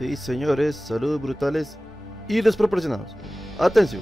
Sí, señores, saludos brutales y desproporcionados. Atención.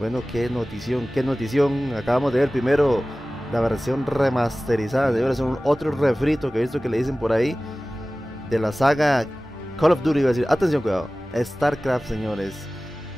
Bueno, qué notición, qué notición. Acabamos de ver primero la versión remasterizada, señores, un otro refrito que he visto que le dicen por ahí de la saga Call of Duty. Iba a decir, atención, cuidado. StarCraft, señores.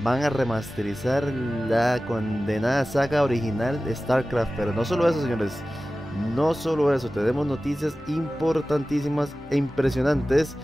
Van a remasterizar la condenada saga original de StarCraft. Pero no solo eso, señores. No solo eso, tenemos noticias importantísimas e impresionantes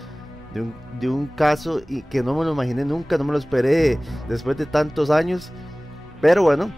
de un, caso y que no me lo imaginé nunca, no me lo esperé después de tantos años. Pero bueno,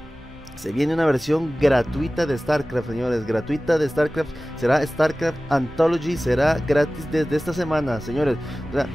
se viene una versión gratuita de StarCraft, señores. Gratuita de StarCraft. Será StarCraft Anthology. Será gratis desde esta semana, señores.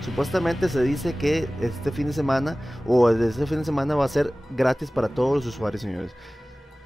supuestamente se dice que este fin de semana o desde este fin de semana va a ser gratis para todos los usuarios, señores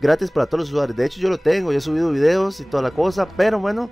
gratis para todos los usuarios. De hecho, yo lo tengo, ya he subido videos y toda la cosa, pero bueno,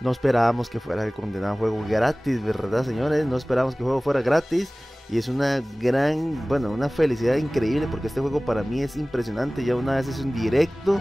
no esperábamos que fuera el condenado juego gratis, ¿verdad, señores? No esperábamos que el juego fuera gratis. Y es una gran, bueno, una felicidad increíble porque este juego para mí es impresionante. Ya una vez es un directo.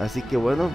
Así que bueno,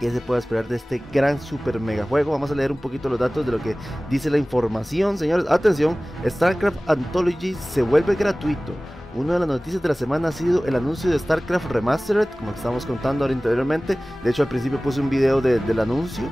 ¿qué se puede esperar de este gran super mega juego? Vamos a leer un poquito los datos de lo que dice la información, señores. Atención, StarCraft Anthology se vuelve gratuito. Una de las noticias de la semana ha sido el anuncio de StarCraft Remastered, como estamos contando ahora anteriormente. De hecho, al principio puse un video del anuncio.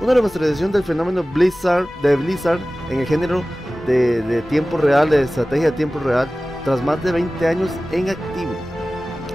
Una remasterización del fenómeno Blizzard, de Blizzard en el género de, tiempo real, de estrategia de tiempo real, tras más de 20 años en activo.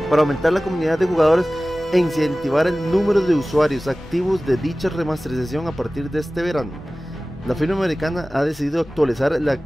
Para aumentar la comunidad de jugadores e incentivar el número de usuarios activos de dicha remasterización a partir de este verano. La firma americana ha decidido actualizar la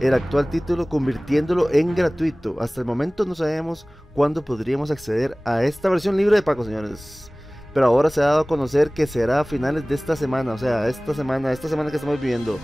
el actual título convirtiéndolo en gratuito. Hasta el momento no sabemos cuándo podríamos acceder a esta versión libre de pago, señores. Pero ahora se ha dado a conocer que será a finales de esta semana, o sea, esta semana, esta semana que estamos viviendo,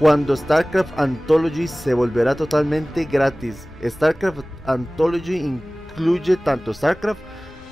cuando StarCraft Anthology se volverá totalmente gratis. StarCraft Anthology incluye tanto StarCraft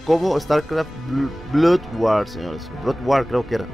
como StarCraft Blood War, señores. Blood War creo que era.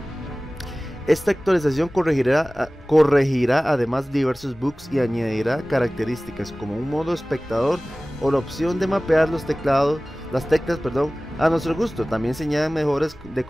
Esta actualización corregirá, corregirá además diversos bugs y añadirá características como un modo espectador o la opción de mapear los teclados, las teclas perdón, a nuestro gusto. También se añaden mejoras de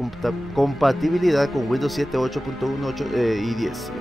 compatibilidad con Windows 7, 8.1 eh, y 10.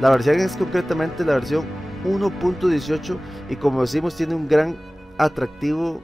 La versión es concretamente la versión 1.18 y como decimos tiene un gran atractivo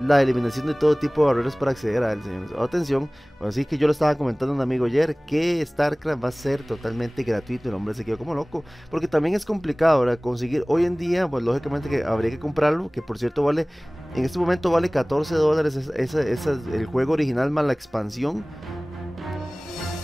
la eliminación de todo tipo de barreras para acceder a él, señores. Atención, así que yo lo estaba comentando a un amigo ayer que StarCraft va a ser totalmente gratuito. El hombre se quedó como loco, porque también es complicado ahora conseguir. Hoy en día, pues lógicamente que habría que comprarlo, que por cierto vale, en este momento vale 14 dólares esa, el juego original más la expansión.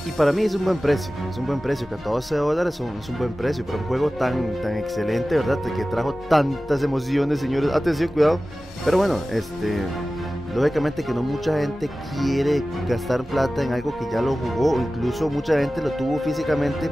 Y para mí es un buen precio, es un buen precio, 14 dólares es un buen precio para un juego tan, tan excelente, ¿verdad? Que trajo tantas emociones, señores. Atención, cuidado. Pero bueno, este, lógicamente que no mucha gente quiere gastar plata en algo que ya lo jugó, incluso mucha gente lo tuvo físicamente,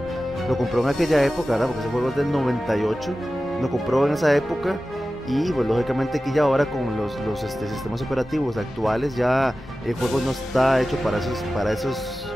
lo compró en aquella época, ¿verdad? Porque ese juego es del 98, lo compró en esa época y pues lógicamente que ya ahora con los, los este, sistemas operativos actuales ya el juego no está hecho para esos, para esos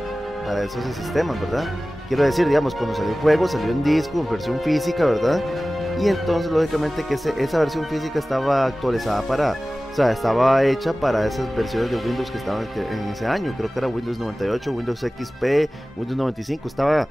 para esos sistemas, ¿verdad? Quiero decir, digamos, cuando salió el juego, salió en disco, en versión física, ¿verdad? Y entonces, lógicamente, que esa versión física estaba actualizada para, o sea, estaba hecha para esas versiones de Windows que estaban en ese año. Creo que era Windows 98, Windows XP, Windows 95. Estaba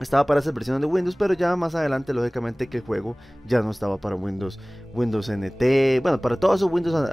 estaba para esas versiones de Windows, pero ya más adelante, lógicamente, que el juego ya no estaba para Windows, Windows NT, bueno, para todos esos Windows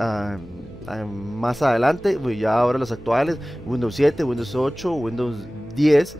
más adelante, pues ya ahora los actuales, Windows 7, Windows 8, Windows 10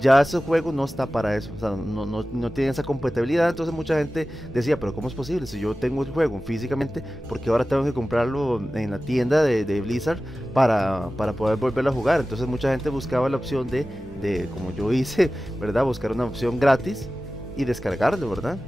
ya ese juego no está para eso, o sea, no, no, no, tiene esa compatibilidad, entonces mucha gente decía, pero ¿cómo es posible? Si yo tengo el juego físicamente, porque ahora tengo que comprarlo en la tienda de, Blizzard para, para, poder volverlo a jugar? Entonces mucha gente buscaba la opción de, de, como yo hice, ¿verdad? Buscar una opción gratis y descargarlo, ¿verdad?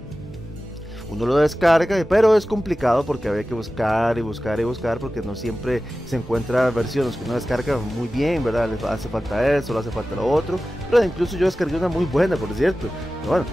Uno lo descarga, pero es complicado porque había que buscar y buscar y buscar porque no siempre se encuentra versiones que uno descarga muy bien, ¿verdad? Le hace falta eso, le hace falta lo otro, pero incluso yo descargué una muy buena, por cierto. bueno,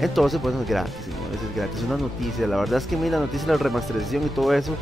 entonces pues es gratis, es gratis, una noticia, la verdad es que mira la noticia de la remasterización y todo eso,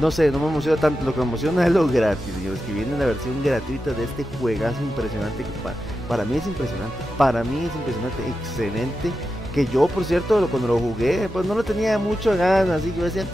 no sé, no me emociona tanto, lo que me emociona es lo gratis, señores, que viene la versión gratuita de este juegazo impresionante que para, para mí es impresionante, para mí es impresionante, excelente que yo, por cierto, cuando lo jugué, pues no lo tenía mucho ganas, así que yo decía,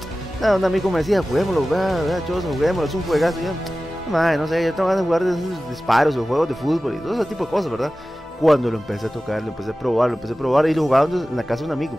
no, un amigo me decía, juguémoslo, chavos, juguémoslo, es un juegazo, y yo, no sé, yo tengo ganas de jugar de esos disparos o juegos de fútbol y todo ese tipo de cosas, ¿verdad? cuando lo empecé a tocar, lo empecé a probar, lo empecé a probar y lo jugaba en la casa de un amigo.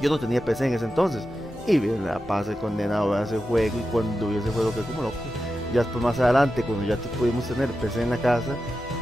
Yo no tenía PC en ese entonces. Y bien, la pase condenado a ese juego y cuando vi ese juego que como loco. Ya después más adelante, cuando ya pudimos tener PC en la casa,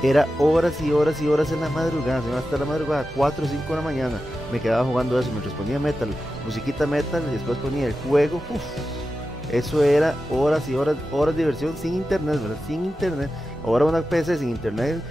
era horas y horas y horas en la madrugada, se iba hasta la madrugada, 4 o 5 de la mañana. Me quedaba jugando eso, me respondía metal, musiquita metal y después ponía el juego. Eso era horas y horas, horas de diversión sin internet, ¿verdad? Sin internet. Ahora una PC sin internet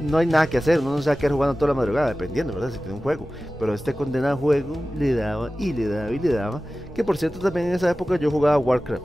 no hay nada que hacer, uno no a quedar jugando toda la madrugada, dependiendo, ¿verdad? Si tiene un juego. Pero este condenado juego le daba y le daba y le daba. Que por cierto, también en esa época yo jugaba Warcraft.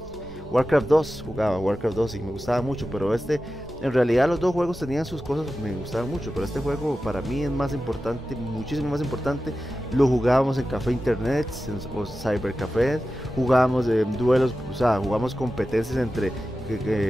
Warcraft 2, jugaba Warcraft 2 y me gustaba mucho, pero este, en realidad los dos juegos tenían sus cosas, me gustaban mucho, pero este juego para mí es más importante, muchísimo más importante. Lo jugábamos en café internet o cybercafés, jugábamos de duelos, o sea, jugábamos competencias entre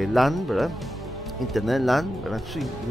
LAN, ¿verdad? Internet LAN, ¿verdad?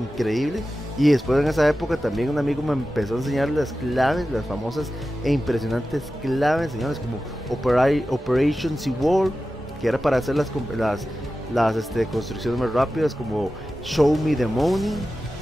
Increíble. Y después en esa época también un amigo me empezó a enseñar las claves, las famosas e impresionantes claves, señores, como Operation World que era para hacer las, las, las este, construcciones más rápidas, como Show Me the Money,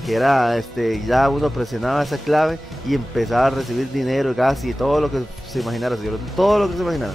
que era este, ya uno presionaba esa clave y empezaba a recibir dinero, gas y todo lo que se imaginara, todo lo que se imaginara.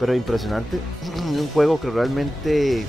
Pero impresionante, un juego que realmente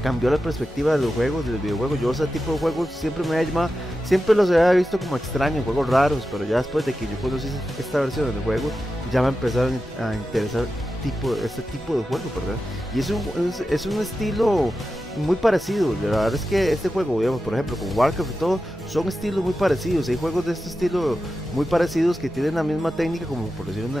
cambió la perspectiva de los juegos, del videojuego. Yo ese tipo de juegos siempre me ha llamado, siempre los había visto como extraños, juegos raros, pero ya después de que yo conocí esta versión del juego, ya me empezaron a interesar tipo, este tipo de juego, ¿verdad? Y es un, es, un estilo muy parecido. La verdad es que este juego, digamos, por ejemplo, con Warcraft y todo, son estilos muy parecidos. Hay juegos de este estilo muy parecidos que tienen la misma técnica, como por decir una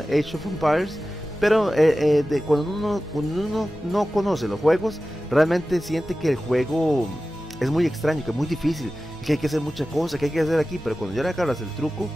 Age of Empires. Pero eh, eh, de, cuando, uno, cuando uno no conoce los juegos, realmente siente que el juego es muy extraño, que es muy difícil, que hay que hacer muchas cosas, que hay que hacer aquí. Pero cuando ya le agarras el truco,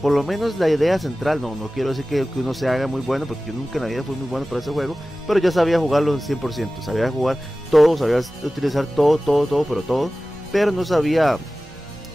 por lo menos la idea central, no, no quiero decir que, uno se haga muy bueno, porque yo nunca en la vida fui muy bueno para ese juego, pero ya sabía jugarlo 100%, sabía jugar todo, sabía utilizar todo, todo, todo, pero todo, pero no sabía,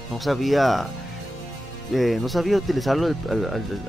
no sabía, eh, no sabía utilizarlo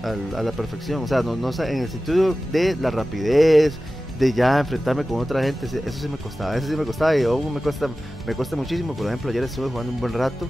a la perfección, o sea, no, no, en el sentido de la rapidez, de ya enfrentarme con otra gente, eso sí me costaba, eso sí me costaba y aún me cuesta, me cuesta muchísimo, por ejemplo, ayer estuve jugando un buen rato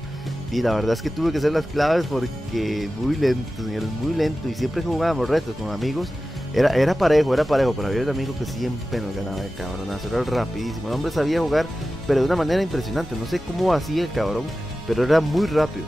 y la verdad es que tuve que hacer las claves porque muy lento, señores, muy lento. Y siempre jugábamos retos con amigos, era, era parejo, era parejo, pero había un amigo que siempre nos ganaba el cabrón, era rapidísimo. El hombre sabía jugar, pero de una manera impresionante. No sé cómo hacía el cabrón, pero era muy rápido.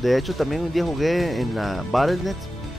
De, hecho, también un día jugué en la Battle.net,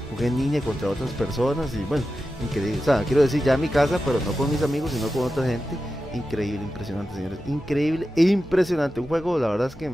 jugué en línea contra otras personas y bueno, increíble. O sea, quiero decir, ya en mi casa, pero no con mis amigos, sino con otra gente. Increíble, impresionante, señores. Increíble e impresionante. Un juego, la verdad es que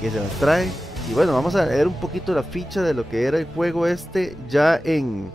que se las trae. Y bueno, vamos a ver un poquito la ficha de lo que era el juego este ya en,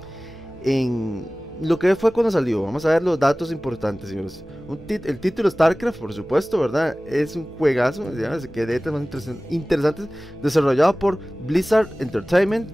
en lo que fue cuando salió. Vamos a ver los datos importantes, señores. el título StarCraft, por supuesto, ¿verdad? Es un juegazo, que de temas interesantes, desarrollado por Blizzard Entertainment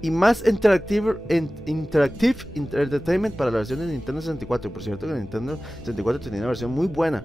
y más Interactive, Interactive Entertainment para la versión de Nintendo 64. Por cierto, que Nintendo 64 tenía una versión muy buena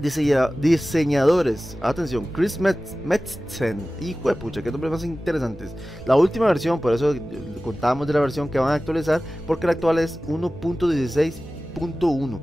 diseñadores, atención, Chris Metzen, y pucha, qué nombres más interesantes. La última versión, por eso contábamos de la versión que van a actualizar, porque la actual es 1.16.1.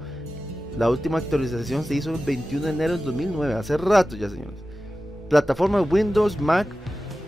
La última actualización se hizo el 21 de enero del 2009, hace rato ya, señores. Plataforma Windows, Mac,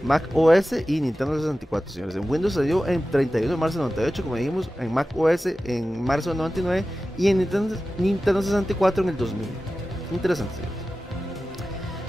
Mac OS y Nintendo 64, señores. En Windows salió en 31 de marzo de 98, como dijimos, en Mac OS en marzo de 99 y en Nintendo, Nintendo 64 en el 2000 interesante.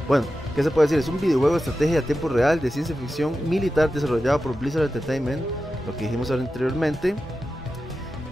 Bueno, ¿qué se puede decir? Es un videojuego de estrategia a tiempo real de ciencia ficción militar desarrollado por Blizzard Entertainment, lo que dijimos anteriormente.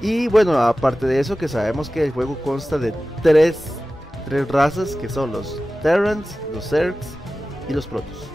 Y bueno, aparte de eso, que sabemos que el juego consta de tres, tres razas, que son los Terrans, los Zergs y los Protoss.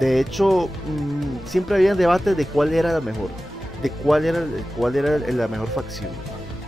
De hecho, mm, siempre había debate de cuál era la mejor, de cuál era, cuál era la mejor facción.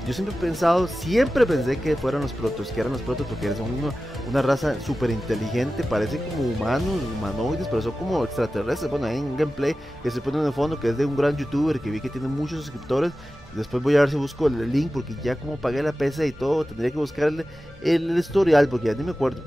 Yo siempre he pensado, siempre pensé que fueran los protos, que eran los protos porque son una raza súper inteligente, parecen como humanos, humanoides, pero son como extraterrestres. Bueno, hay un gameplay que se pone en el fondo que es de un gran youtuber que vi que tiene muchos suscriptores. Después voy a ver si busco el link porque ya como pagué la PC y todo, tendría que buscar el, historial porque ya ni me acuerdo.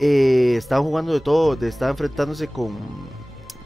Eh, estaban jugando de todo, estaban enfrentándose con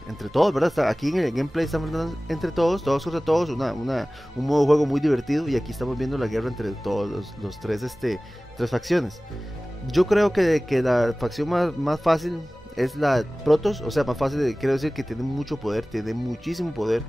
entre todos, ¿verdad? aquí en el gameplay estamos entre todos, todos contra todos, una, una, un modo de juego muy divertido y aquí estamos viendo la guerra entre todos los, los tres, este, tres facciones. Yo creo que, que la facción más, más fácil es la Protoss, o sea, más fácil, quiero decir que tiene mucho poder, tiene muchísimo poder,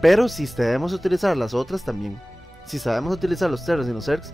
pero si sabemos utilizar las otras también, si sabemos utilizar los Terrors y los Zergs,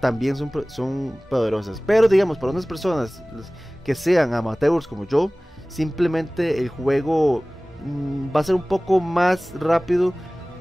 también son, son poderosas. Pero digamos, para unas personas que sean amateurs como yo, simplemente el juego mm, va a ser un poco más rápido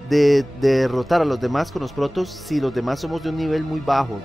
de, derrotar a los demás con los protos si los demás somos de un nivel muy bajo.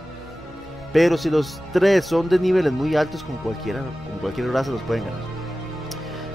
Pero si los tres son de niveles muy altos, con cualquiera, con cualquier raza los pueden ganar.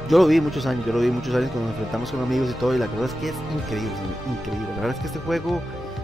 Yo lo vi muchos años, yo lo vi muchos años cuando nos enfrentamos con amigos y todo, y la verdad es que es increíble, increíble. La verdad es que este juego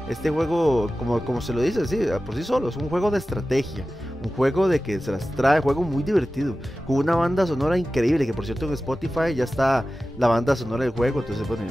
este juego, como, como se lo dice, sí, por sí solo, es un juego de estrategia, un juego de que se las trae, juego muy divertido, con una banda sonora increíble, que por cierto en Spotify ya está la banda sonora del juego, entonces bueno,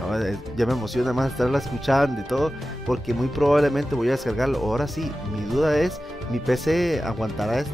ya, me emociona más estarla escuchando y todo, porque muy probablemente voy a descargarlo. Ahora sí, mi duda es, ¿mi PC aguantará esto?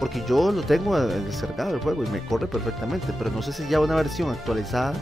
Porque yo lo tengo descargado el juego y me corre perfectamente, pero no sé si ya una versión actualizada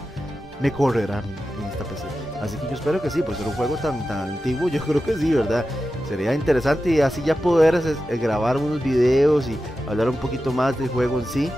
me correrá en esta PC. Así que yo espero que sí, pues ser un juego tan, tan antiguo, yo creo que sí, ¿verdad? Sería interesante y así ya poder eh, grabar unos videos y hablar un poquito más del juego en sí.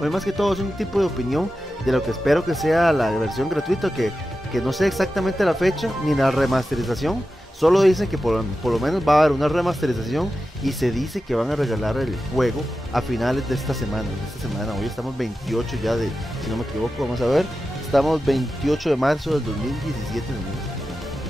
Hoy más que todo es un tipo de opinión de lo que espero que sea la versión gratuita, que, que no sé exactamente la fecha ni la remasterización. Solo dicen que por, por, lo menos va a haber una remasterización y se dice que van a regalar el juego a finales de esta semana. De esta semana, hoy estamos 28 ya de, si no me equivoco, vamos a ver. Estamos 28 de marzo del 2017,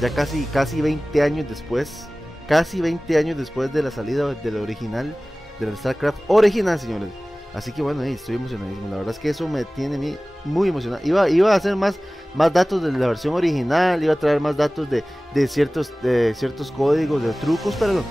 Ya casi, casi 20 años después. Casi 20 años después de la salida del original, del StarCraft original, señores. Así que bueno, estoy emocionadísimo. La verdad es que eso me tiene muy emocionado. Iba, iba a hacer más, más datos de la versión original, iba a traer más datos de, ciertos, de ciertos códigos, de trucos, pero no.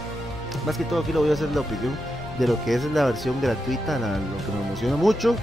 Más que todo aquí lo voy a hacer la opinión de lo que es la versión gratuita, lo que me emociona mucho.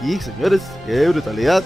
Y señores, qué brutalidad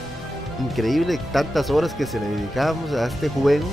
increíble tantas horas que se le dedicamos a este juego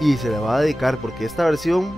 y se le va a dedicar porque esta versión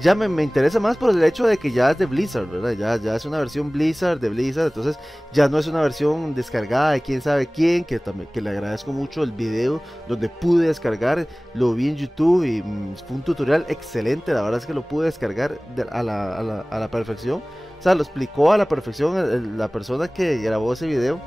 ya me, me, interesa más por el hecho de que ya es de Blizzard, ¿verdad? Ya, ya es una versión Blizzard de Blizzard, entonces ya no es una versión descargada de quién sabe quién, que, también, que le agradezco mucho el video donde pude descargar, lo vi en YouTube y mm, fue un tutorial excelente, la verdad es que lo pude descargar a, la, a, la, a la perfección, o sea, lo explicó a la perfección la persona que grabó ese video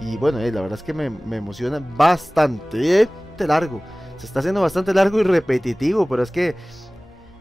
y bueno, eh, la verdad es que me, emociona bastante largo. Se está haciendo bastante largo y repetitivo, pero es que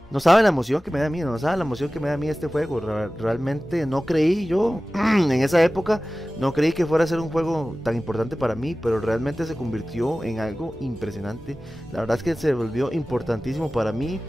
no saben la emoción que me da a mí, no saben la emoción que me da a mí este juego. Realmente no creí yo en esa época, no creí que fuera a ser un juego tan importante para mí, pero realmente se convirtió en algo impresionante. La verdad es que se volvió importantísimo para mí.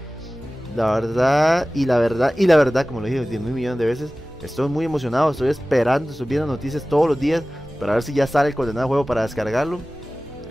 La verdad, y la verdad, y la verdad, como lo dije 10 mil millones de veces, estoy muy emocionado, estoy esperando, estoy viendo noticias todos los días para ver si ya sale el condenado juego para descargarlo.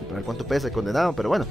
Para ver cuánto pesa el condenado. Pero bueno,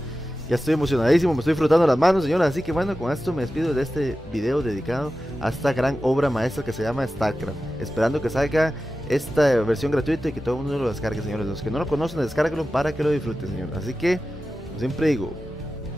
ya estoy emocionadísimo, me estoy frotando las manos, señora. Así que bueno, con esto me despido de este video dedicado a esta gran obra maestra que se llama StarCraft. Esperando que salga esta versión gratuita y que todo el mundo lo descargue, señores. Los que no lo conocen, descárguenlo para que lo disfruten, señor. Así que, como siempre digo,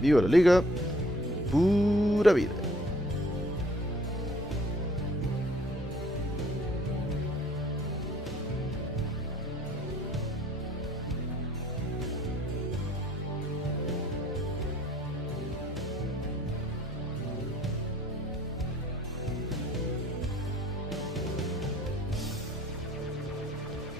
viva la liga, pura vida.